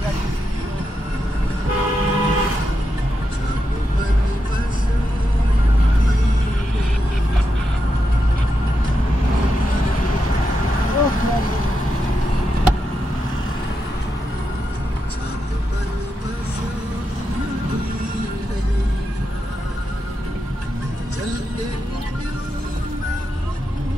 Thank you.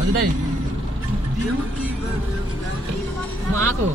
ở dưới đây. Má tu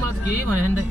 Mas mà mano, đây.